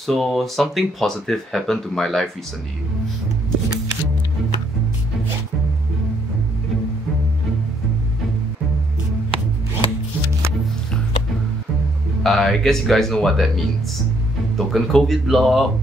So something positive happened to my life recently. I guess you guys know what that means. Token COVID vlog.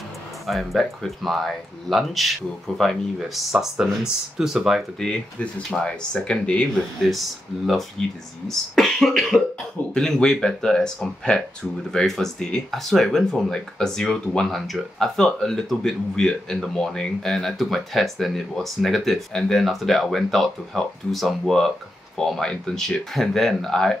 I am back with my lunch to provide me with sustenance to survive the day. This is my second day with this lovely disease. Feeling way better as compared to the very first day. I swear I went from like a 0 to 100. I felt a little bit weird in the morning and I took my test and it was negative. And then after that I went out to help do some work for my internship. And then I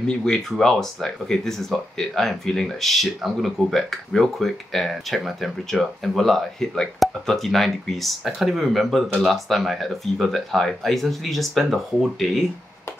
midway through I was like, okay, this is not it. I am feeling like shit. I'm gonna go back real quick and check my temperature. And voila, I hit like a 39 degrees. I can't even remember the last time I had a fever that high. I essentially just spent the whole day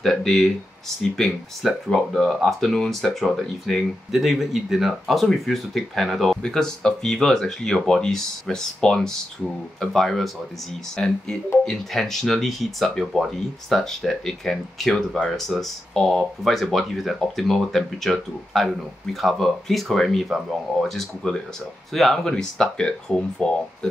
that day sleeping. Slept throughout the afternoon, slept throughout the evening. Didn't even eat dinner. I also refused to take Panadol because a fever is actually your body's response to a virus or disease. And it intentionally heats up your body such that it can kill the viruses or provides your body with an optimal temperature to, I don't know, recover. Please correct me if I'm wrong or just Google it yourself. So yeah, I'm going to be stuck at home for the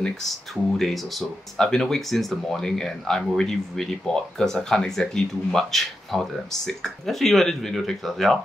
next two days or so. I've been awake since the morning and I'm already really bored because I can't exactly do much now that I'm sick. Let's see where this video takes us, yeah?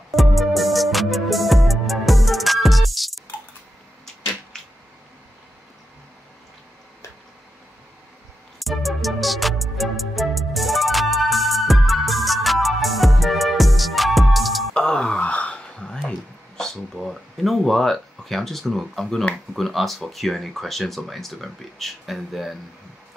Ah, I'm so bored. You know what? Okay, I'm just gonna I'm gonna I'm gonna ask for Q&A questions on my Instagram page and then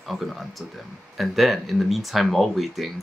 I'm gonna answer them. And then in the meantime while waiting,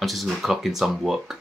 I'm just gonna clock in some work.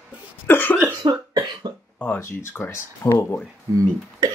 oh Jesus Christ. Oh boy. Me.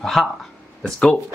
Haha! Let's go!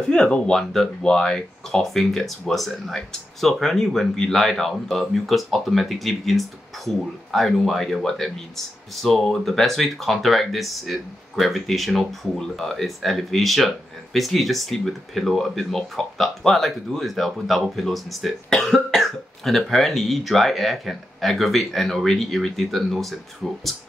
Have you ever wondered why coughing gets worse at night? So apparently when we lie down, uh, mucus automatically begins to pool. I have no idea what that means. So the best way to counteract this gravitational pull uh, is elevation. And basically you just sleep with the pillow a bit more propped up. What I like to do is that I'll put double pillows instead. and apparently dry air can aggravate an already irritated nose and throat,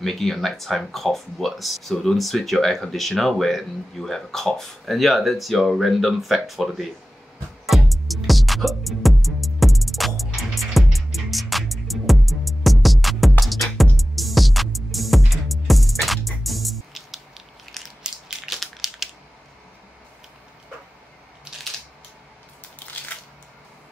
making your nighttime cough worse. So don't switch your air conditioner when you have a cough. And yeah, that's your random fact for the day.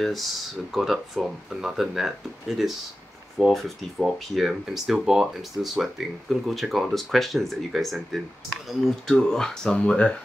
Just got up from another nap. It is 4.54 p.m. I'm still bored, I'm still sweating. gonna go check out all those questions that you guys sent in. I'm gonna move to somewhere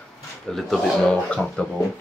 a little bit more comfortable.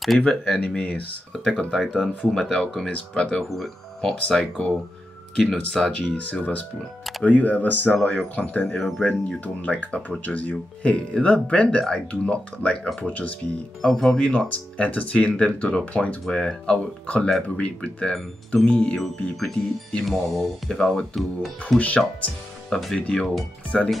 Favorite animes: Attack on Titan, Full Metal Alchemist, Brotherhood, Mob Psycho, Kinutsaji, Silver Spoon. Will you ever sell out your content if a brand you don't like approaches you? Hey, if a brand that I do not like approaches me, I'll probably not entertain them to the point where I would collaborate with them. To me, it would be pretty immoral if I were to push out a video selling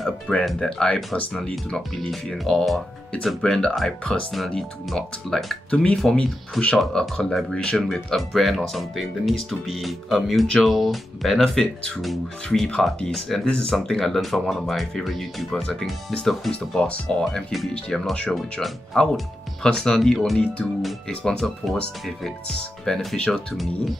a brand that I personally do not believe in or it's a brand that I personally do not like. To me, for me to push out a collaboration with a brand or something, there needs to be a mutual benefit to three parties. And this is something I learned from one of my favorite YouTubers, I think Mrwhosetheboss or MKBHD, I'm not sure which one. I would personally only do a sponsor post if it's beneficial to me.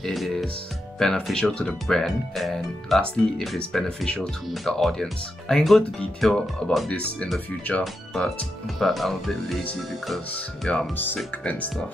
It is beneficial to the brand and lastly if it's beneficial to the audience. I can go into detail about this in the future but but I'm a bit lazy because yeah I'm sick and stuff.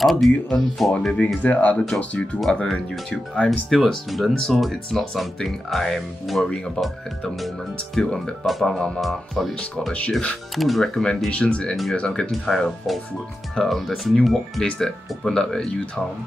How do you earn for a living? Is there other jobs you do other than YouTube? I'm still a student so it's not something I'm worrying about at the moment. Still on the Papa Mama college scholarship. Food recommendations in NUS. I'm getting tired of all food. Um, there's a new wok place that opened up at UTown.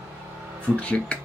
Foodclique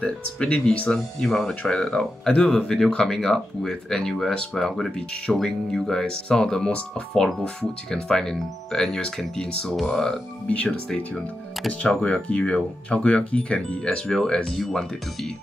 that's pretty decent. You might want to try that out. I do have a video coming up with NUS where I'm going to be showing you guys some of the most affordable foods you can find in the NUS canteen, so uh, be sure to stay tuned. Is Chowgoyaki real? Chowgoyaki can be as real as you want it to be.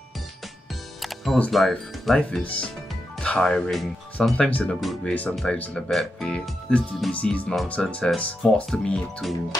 How's life? Life is tiring, sometimes in a good way, sometimes in a bad way. This disease nonsense has forced me to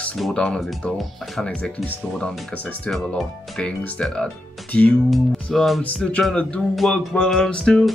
slow down a little. I can't exactly slow down because I still have a lot of things that are due. So I'm still trying to do work but I'm still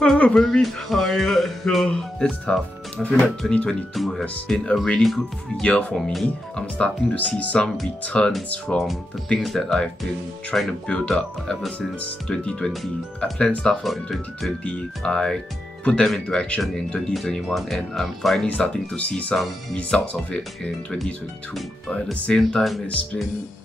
very tired. So it's tough. I feel like 2022 has been a really good year for me. I'm starting to see some returns from the things that I've been trying to build up ever since 2020. I planned stuff out in 2020. I put them into action in 2021 and I'm finally starting to see some results of it in 2022. But at the same time, it's been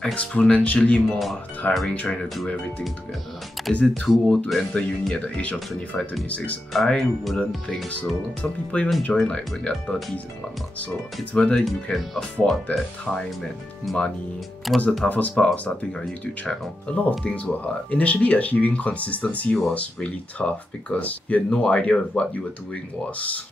exponentially more tiring trying to do everything together. Is it too old to enter uni at the age of 25, 26? I wouldn't think so. Some people even join like when they're 30s and whatnot. So it's whether you can afford that time and money. What's the toughest part of starting a YouTube channel? A lot of things were hard. Initially achieving consistency was really tough because you had no idea what you were doing was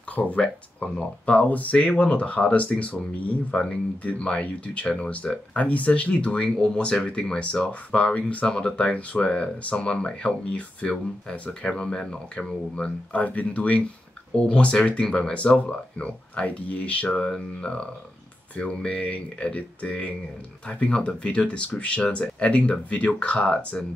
correct or not. But I would say one of the hardest things for me running my YouTube channel is that I'm essentially doing almost everything myself, barring some other times where someone might help me film as a cameraman or camera woman. I've been doing almost everything by myself, like, you know, ideation, uh, filming, editing, and typing out the video descriptions, and adding the video cards and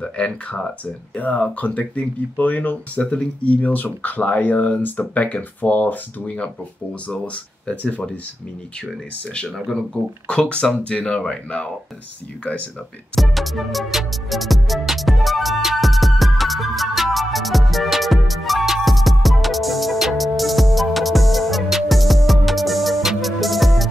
the end cards, and yeah, contacting people, you know, settling emails from clients, the back and forth, doing up proposals. That's it for this mini Q&A session. I'm gonna go cook some dinner right now. See you guys in a bit.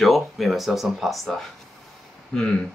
Usual, made myself some pasta. Hmm.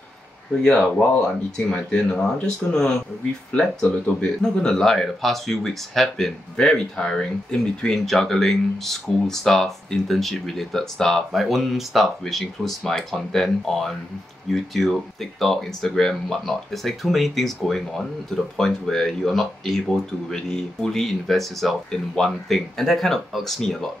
So yeah, while I'm eating my dinner, I'm just gonna reflect a little bit. Not gonna lie, the past few weeks have been very tiring. In between juggling school stuff, internship related stuff, my own stuff which includes my content on YouTube, TikTok, Instagram, whatnot. There's like too many things going on to the point where you're not able to really fully invest yourself in one thing. And that kind of irks me a lot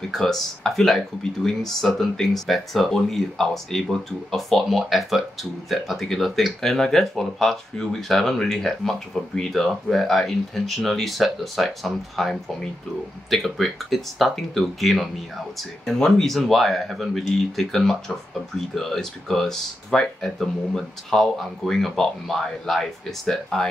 because I feel like I could be doing certain things better only if I was able to afford more effort to that particular thing. And I guess for the past few weeks, I haven't really had much of a breather where I intentionally set aside some time for me to take a break. It's starting to gain on me, I would say. And one reason why I haven't really taken much of a breather is because right at the moment, how I'm going about my life is that I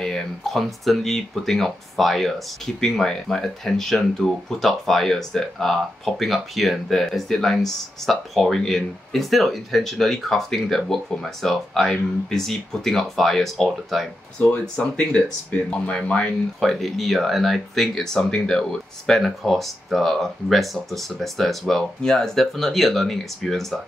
am constantly putting out fires, keeping my, my attention to put out fires that are popping up here and there as deadlines start pouring in. Instead of intentionally crafting that work for myself, I'm busy putting out fires all the time. So it's something that's been on my mind quite lately, uh, and I think it's something that would span across the rest of the semester as well. Yeah, it's definitely a learning experience, uh,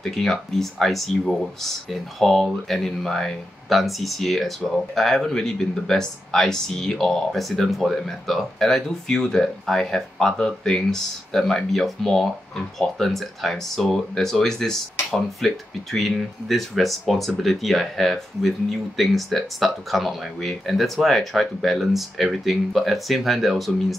taking up these IC roles in hall and in my dance CCA as well. I haven't really been the best IC or president for that matter. And I do feel that I have other things that might be of more importance at times. So there's always this conflict between this responsibility I have with new things that start to come out my way. And that's why I try to balance everything. But at the same time, that also means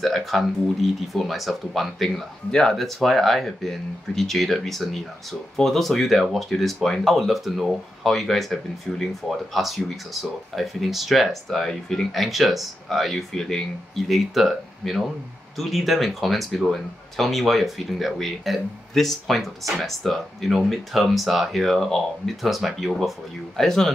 that I can't fully devote myself to one thing. La. Yeah, that's why I have been pretty jaded recently. La. So for those of you that have watched to this point, I would love to know how you guys have been feeling for the past few weeks or so. Are you feeling stressed? Are you feeling anxious? Are you feeling elated? You know, do leave them in comments below and tell me why you're feeling that way at this point of the semester. You know, midterms are here or midterms might be over for you. I just want to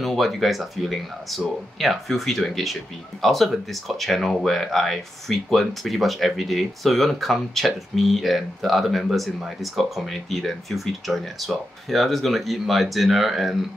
know what you guys are feeling. Uh, so yeah, feel free to engage with me. I also have a Discord channel where I frequent pretty much every day. So if you want to come chat with me and the other members in my Discord community, then feel free to join it as well. Yeah, I'm just gonna eat my dinner and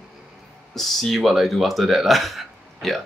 see what I do after that. lah. yeah.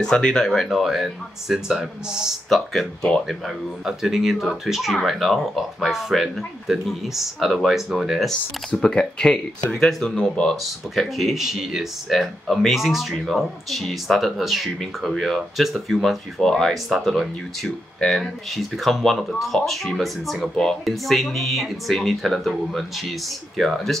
It's Sunday night right now, and since I'm stuck and bored in my room, I'm tuning into a Twitch stream right now of my friend Denise, otherwise known as Supercat Kei. So if you guys don't know about Supercat Kei, she is an amazing streamer. She started her streaming career just a few months before I started on YouTube, and she's become one of the top streamers in Singapore. Insanely, insanely talented woman. She's yeah. I'm just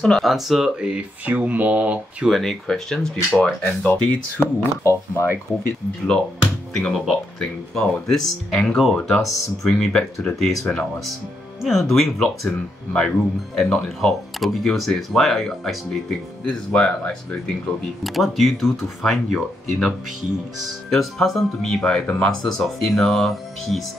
gonna answer a few more Q&A questions before I end off day two of my COVID vlog thingamabob thing. Wow, this angle does bring me back to the days when I was you know, doing vlogs in my room and not in hall. Chloe Gill says, why are you isolating? This is why I'm isolating, Chloe. What do you do to find your inner peace? It was passed on to me by the masters of inner peace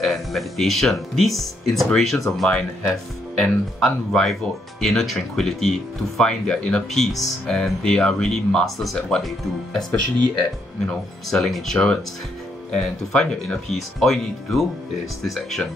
and meditation. These inspirations of mine have an unrivaled inner tranquility to find their inner peace and they are really masters at what they do especially at you know selling insurance and to find your inner peace all you need to do is this action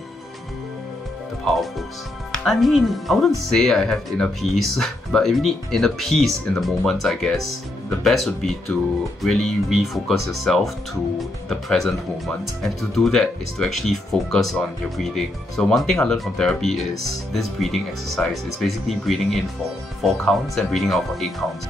the power pose I mean, I wouldn't say I have inner peace, but if you need inner peace in the moment, I guess, the best would be to really refocus yourself to the present moment. And to do that is to actually focus on your breathing. So one thing I learned from therapy is this breathing exercise is basically breathing in for 4 counts and breathing out for 8 counts.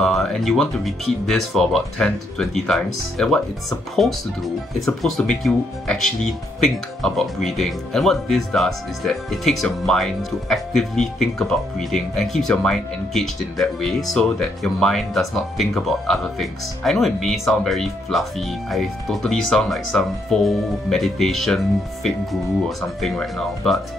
Uh, and you want to repeat this for about 10 to 20 times. And what it's supposed to do, it's supposed to make you actually think about breathing. And what this does is that it takes your mind to actively think about breathing and keeps your mind engaged in that way so that your mind does not think about other things. I know it may sound very fluffy, I totally sound like some full meditation fake guru or something right now, but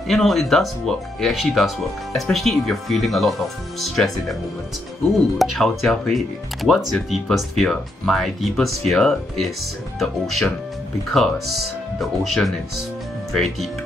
you know, it does work. It actually does work, especially if you're feeling a lot of stress in that moment. Ooh, Chow Jiahui. What's your deepest fear? My deepest fear is the ocean because the ocean is very deep.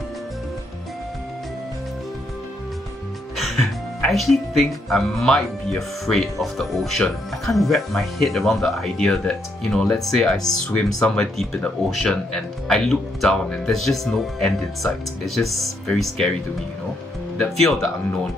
I actually think I might be afraid of the ocean. I can't wrap my head around the idea that, you know, let's say I swim somewhere deep in the ocean and I look down and there's just no end in sight. It's just very scary to me, you know? The fear of the unknown,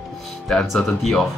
the uncertainty of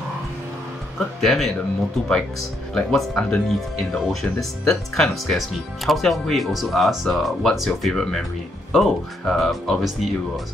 God damn it, the motorbikes. Like what's underneath in the ocean? This that kind of scares me. Chao Xiao also asks, uh, what's your favorite memory? Oh, uh, obviously it was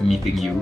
meeting you.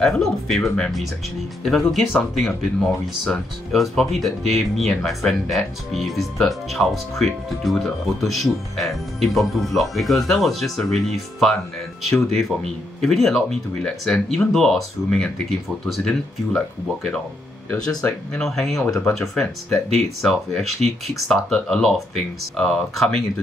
I have a lot of favorite memories actually. If I could give something a bit more recent, it was probably that day me and my friend Nat, we visited Charles' crib to do the photo shoot and impromptu vlog because that was just a really fun and chill day for me. It really allowed me to relax and even though I was filming and taking photos, it didn't feel like work at all. It was just like, you know, hanging out with a bunch of friends. That day itself, it actually kickstarted a lot of things uh, coming into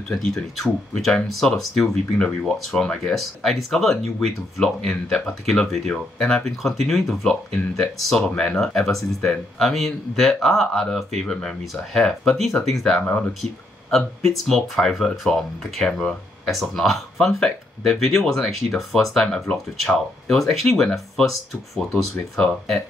2022, which I'm sort of still reaping the rewards from, I guess. I discovered a new way to vlog in that particular video, and I've been continuing to vlog in that sort of manner ever since then. I mean, there are other favorite memories I have, but these are things that I might want to keep a bit more private from the camera as of now. Fun fact, that video wasn't actually the first time I vlogged with Chow. It was actually when I first took photos with her at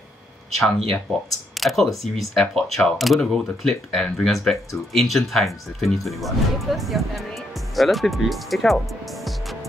Changi Airport. I call the series Airport Chow. I'm going to roll the clip and bring us back to ancient times, 2021. Are you close to your family? Relatively. Hey, Chow.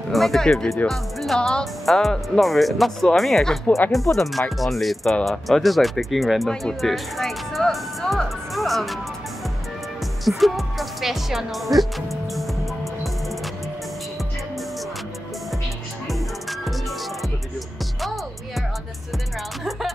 No, oh my take god, a video. A vlog. Uh, not very, not so. I mean, I can put, I can put the mic on later lah. I was just like taking random But footage. were like so, so, so, um, so professional. Oh, we are on the student round.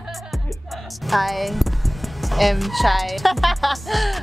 I am shy.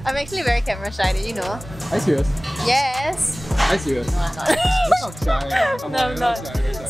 I'm actually very camera shy, did you know? Are you serious? Yes. Are you serious? No, I'm not. You're not shy. Come No, I'm not.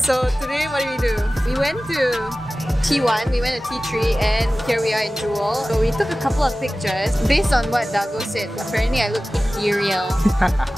So today what do we do? We went to T1, we went to T3 and here we are in Jewel. So we took a couple of pictures based on what Dago said. Apparently I look ethereal.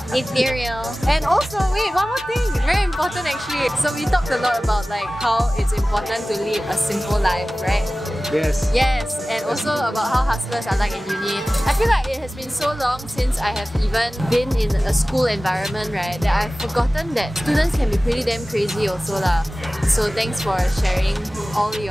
ethereal. And also, wait, one more thing, very important actually. So we talked a lot about like how it's important to live a simple life, right? Yes. Yes, and also about how hustlers are like in uni. I feel like it has been so long since I have even been in a school environment, right, that I've forgotten that students can be pretty damn crazy also lah. So thanks for sharing all your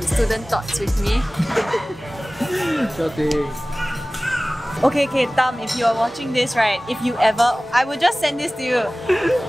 student thoughts with me. Sure thing. Okay, okay, Tam, if you are watching this, right, if you ever, I will just send this to you.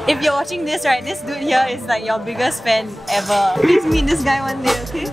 If you're watching this, right, this dude here is like your biggest fan ever. Please meet this guy one day, okay?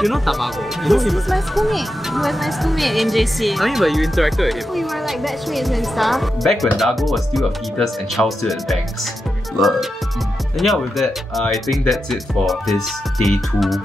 You know Tamago? You know him? He's my schoolmate. He was my schoolmate in JC. I mean, but you interacted with him. We were like batchmates and stuff. Back when Dago was still a fetus and Charles still at Banks. Hmm. And yeah, with that, I think that's it for this day 2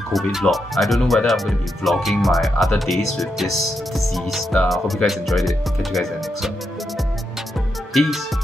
COVID vlog. I don't know whether I'm going to be vlogging my other days with this disease. Uh, hope you guys enjoyed it. Catch you guys in the next one. Peace!